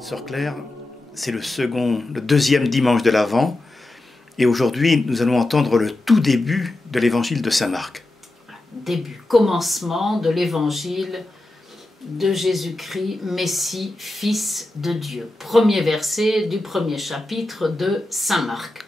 Sœur Claire, c'est le second, le deuxième dimanche de l'Avent, et aujourd'hui nous allons entendre le tout début de l'évangile de Saint Marc. Début, commencement de l'évangile de Jésus-Christ, Messie, Fils de Dieu. Premier verset du premier chapitre de Saint Marc.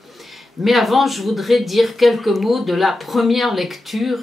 Mais avant, je voudrais dire quelques mots de la première lecture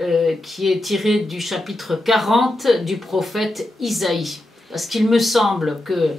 euh, qui est tirée du chapitre 40 du prophète Isaïe. Parce qu'il me semble que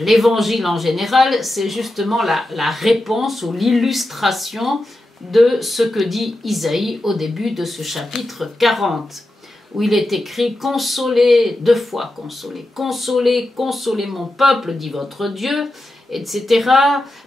l'évangile en général, c'est justement la, réponse ou l'illustration de ce que dit Isaïe au début de ce chapitre 40, où il est écrit Consolez, deux fois consolez, consolez, consolez mon peuple, dit votre Dieu, etc.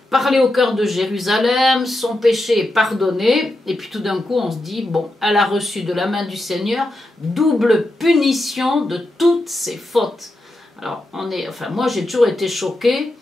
Parlez au cœur de Jérusalem, son péché est pardonné, et puis tout d'un coup on se dit, bon, elle a reçu de la main du Seigneur double punition de toutes ses fautes. Alors, on est, enfin, moi j'ai toujours été choquée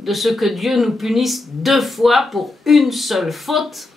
de ce que Dieu nous punisse deux fois pour une seule faute,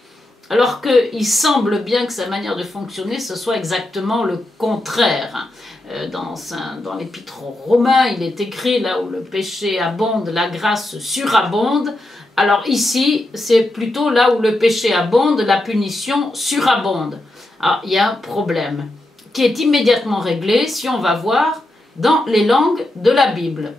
alors qu'il semble bien que sa manière de fonctionner, ce soit exactement le contraire. Euh, dans, dans l'épître romain, il est écrit là où le péché abonde, la grâce surabonde. Alors ici, c'est plutôt là où le péché abonde, la punition surabonde. Alors, il y a un problème qui est immédiatement réglé si on va voir dans les langues de la Bible.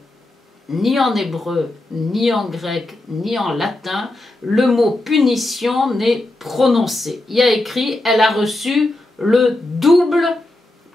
Ni en hébreu, ni en grec, ni en latin, le mot punition n'est prononcé. Il y a écrit elle a reçu le double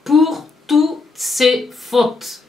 pour toutes ses fautes.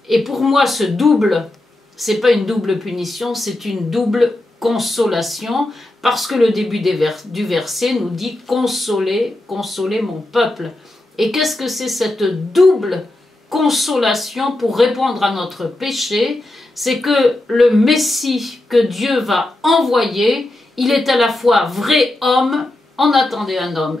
Et pour moi, ce double, c'est pas une double punition, c'est une double consolation, parce que le début du verset nous dit consoler, consoler mon peuple. Et qu'est-ce que c'est cette double consolation pour répondre à notre péché, c'est que le Messie que Dieu va envoyer, il est à la fois vrai homme, on attendait un homme,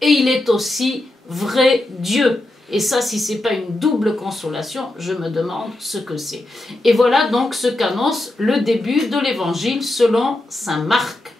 et il est aussi vrai Dieu. Et ça, si c'est pas une double consolation, je me demande ce que c'est. Et voilà donc ce qu'annonce le début de l'évangile selon saint Marc.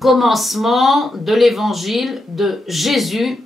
Commencement de l'évangile de Jésus.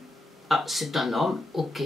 Ah, c'est un homme, ok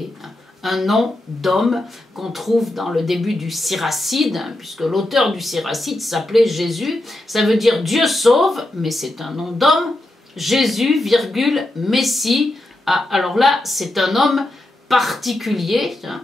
un nom d'homme qu'on trouve dans le début du Siracide, hein, puisque l'auteur du Siracide s'appelait Jésus. Ça veut dire Dieu sauve, mais c'est un nom d'homme. Jésus, virgule, Messie. Ah, alors là, c'est un homme particulier, hein,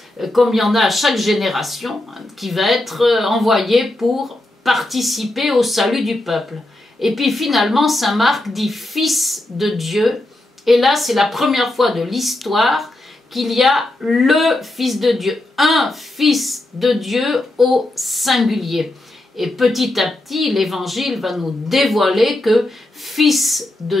comme il y en a à chaque génération, hein, qui va être euh, envoyé pour participer au salut du peuple. Et puis finalement, Saint Marc dit Fils de Dieu. Et là, c'est la première fois de l'histoire qu'il y a le Fils de Dieu, un Fils de Dieu au singulier. Et petit à petit, l'Évangile va nous dévoiler que Fils de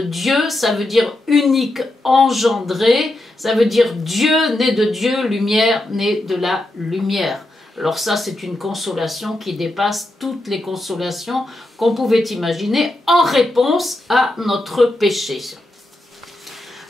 Dieu, ça veut dire unique engendré, ça veut dire Dieu né de Dieu, lumière né de la lumière. Alors ça, c'est une consolation qui dépasse toutes les consolations qu'on pouvait imaginer en réponse à notre péché.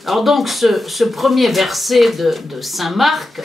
Alors donc ce, premier verset de, Saint Marc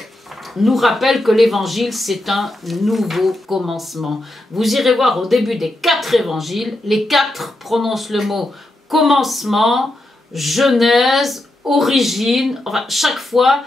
nous rappelle que l'évangile c'est un nouveau commencement. Vous irez voir au début des quatre évangiles, les quatre prononcent le mot commencement, genèse, origine, chaque fois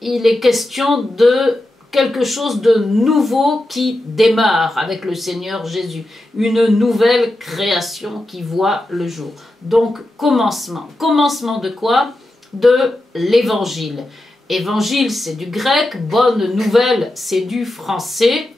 il est question de quelque chose de nouveau qui démarre avec le Seigneur Jésus, une nouvelle création qui voit le jour. Donc commencement. Commencement de quoi? De l'évangile. Évangile, c'est du grec, bonne nouvelle, c'est du français,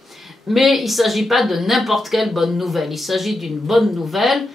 mais il ne s'agit pas de n'importe quelle bonne nouvelle, il s'agit d'une bonne nouvelle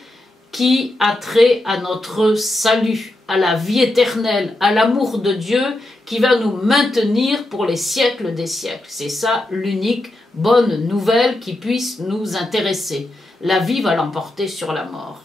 qui a trait à notre salut, à la vie éternelle, à l'amour de Dieu qui va nous maintenir pour les siècles des siècles. C'est ça l'unique bonne nouvelle qui puisse nous intéresser. La vie va l'emporter sur la mort.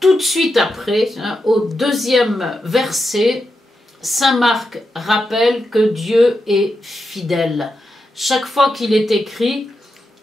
Tout de suite après, hein, au deuxième verset, Saint Marc rappelle que Dieu est fidèle. Chaque fois qu'il est écrit,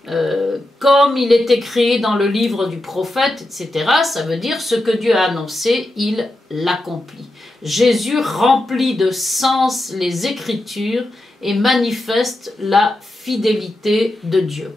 euh, comme il est écrit dans le livre du prophète, etc., ça veut dire ce que Dieu a annoncé, il l'accomplit. Jésus remplit de sens les Écritures et manifeste la fidélité de Dieu.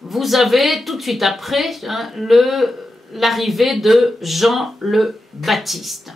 Vous avez tout de suite après hein, le l'arrivée de Jean le Baptiste.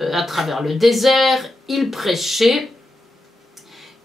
Euh, à travers le désert, il prêchait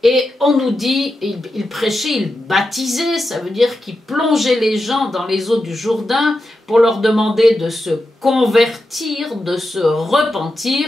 Et on nous dit, il, prêchait, il baptisait, ça veut dire qu'il plongeait les gens dans les eaux du Jourdain pour leur demander de se convertir, de se repentir.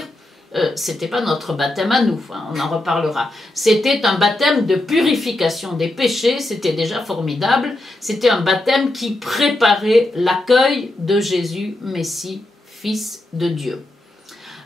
Euh, c'était pas notre baptême à nous, hein, on en reparlera. C'était un baptême de purification des péchés, c'était déjà formidable. C'était un baptême qui préparait l'accueil de Jésus, Messie, Fils de Dieu.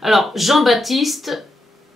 Alors, Jean-Baptiste,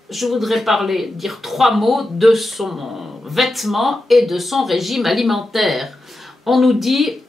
je voudrais parler, dire trois mots de son vêtement et de son régime alimentaire. On nous dit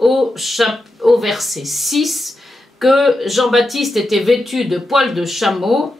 au, au verset 6 que Jean-Baptiste était vêtu de poils de chameau,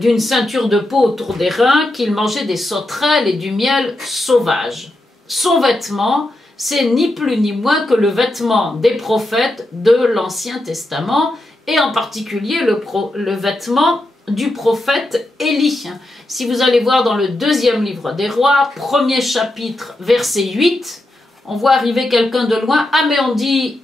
d'une ceinture de peau autour des reins, qu'il mangeait des sauterelles et du miel sauvage. Son vêtement, c'est ni plus ni moins que le vêtement des prophètes de l'Ancien Testament, et en particulier le, le vêtement du prophète Élie. Si vous allez voir dans le deuxième livre des rois, premier chapitre, verset 8, on voit arriver quelqu'un de loin. Ah, mais on dit,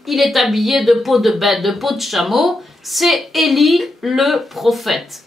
il est habillé de peau de bête, de peau de chameau. C'est Élie le prophète.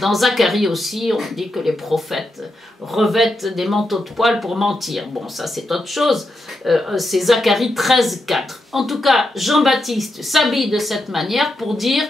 Dans Zacharie aussi, on dit que les prophètes revêtent des manteaux de poils pour mentir. Bon, ça c'est autre chose. Euh, c'est Zacharie 13, 4. En tout cas, Jean-Baptiste s'habille de cette manière pour dire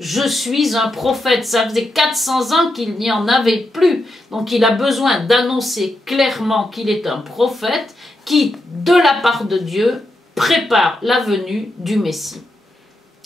je suis un prophète. Ça faisait 400 ans qu'il n'y en avait plus. Donc il a besoin d'annoncer clairement qu'il est un prophète qui, de la part de Dieu, prépare la venue du Messie.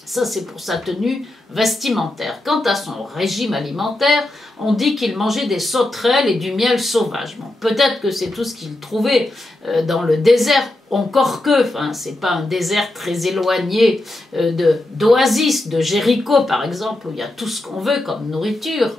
Ça, c'est pour sa tenue vestimentaire. Quant à son régime alimentaire, on dit qu'il mangeait des sauterelles et du miel sauvage. peut-être que c'est tout ce qu'il trouvait euh, dans le désert, encore que, enfin, c'est pas un désert très éloigné euh, d'Oasis, de Jéricho par exemple, où il y a tout ce qu'on veut comme nourriture.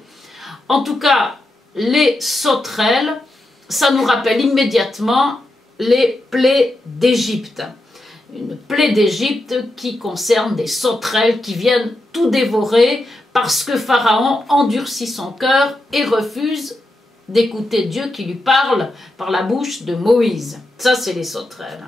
En tout cas, les sauterelles, ça nous rappelle immédiatement les plaies d'Égypte une plaie d'Égypte qui concerne des sauterelles qui viennent tout dévorer parce que Pharaon endurcit son cœur et refuse d'écouter Dieu qui lui parle par la bouche de Moïse. Ça, c'est les sauterelles.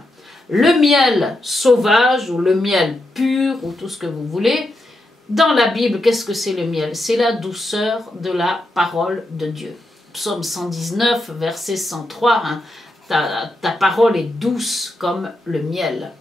Le miel sauvage ou le miel pur ou tout ce que vous voulez, dans la Bible, qu'est-ce que c'est le miel? C'est la douceur de la parole de Dieu. Psaume 119, verset 103, hein. ta, ta parole est douce comme le miel.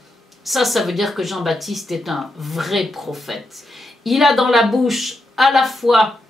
Ça, ça veut dire que Jean-Baptiste est un vrai prophète. Il a dans la bouche à la fois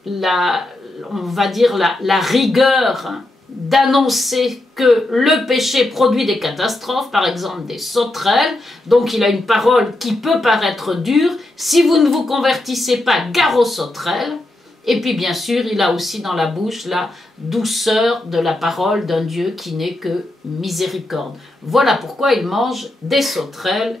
la, on va dire la, rigueur d'annoncer que le péché produit des catastrophes, par exemple des sauterelles, donc il a une parole qui peut paraître dure, si vous ne vous convertissez pas, gare aux sauterelles, et puis bien sûr, il a aussi dans la bouche la douceur de la parole d'un Dieu qui n'est que miséricorde. Voilà pourquoi il mange des sauterelles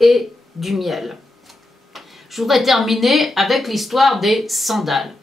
et du miel. Je voudrais terminer avec l'histoire des sandales.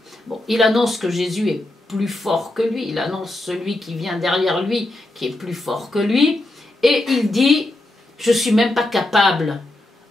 Il annonce que Jésus est plus fort que lui, il annonce celui qui vient derrière lui qui est plus fort que lui, et il dit, je suis même pas capable,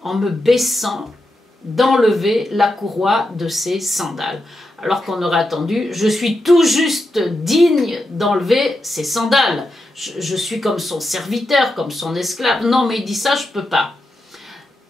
en me baissant, d'enlever la courroie de ses sandales alors qu'on aurait attendu, je suis tout juste digne d'enlever ses sandales. Je, suis comme son serviteur, comme son esclave. Non, mais il dit ça, je peux pas.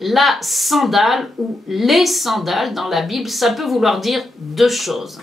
La sandale ou les sandales dans la Bible, ça peut vouloir dire deux choses.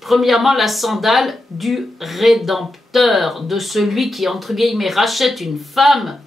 Premièrement, la sandale du rédempteur, de celui qui, entre guillemets, rachète une femme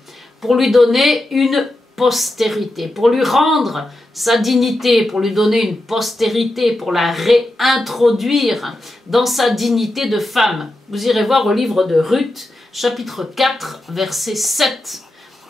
pour lui donner une postérité, pour lui rendre sa dignité, pour lui donner une postérité, pour la réintroduire dans sa dignité de femme. Vous irez voir au livre de Ruth, chapitre 4, verset 7.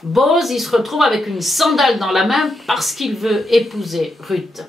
Boz, il se retrouve avec une sandale dans la main parce qu'il veut épouser Ruth.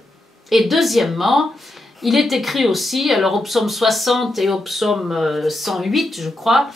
Et deuxièmement, il est écrit aussi, alors au psaume 60 et au psaume 108, euh, je crois,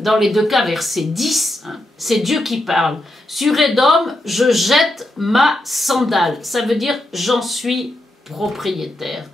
dans les deux cas, verset 10, hein, c'est Dieu qui parle. Sur Édom, je jette ma sandale. Ça veut dire j'en suis propriétaire.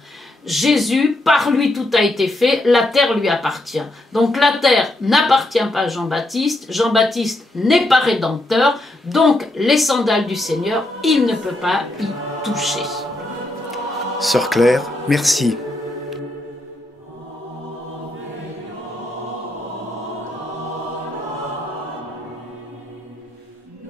Jésus, par lui tout a été fait, la terre lui appartient. Donc la terre n'appartient pas à Jean-Baptiste, Jean-Baptiste n'est pas rédempteur, donc les sandales du Seigneur, il ne peut pas y toucher. Sœur Claire, merci